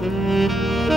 Música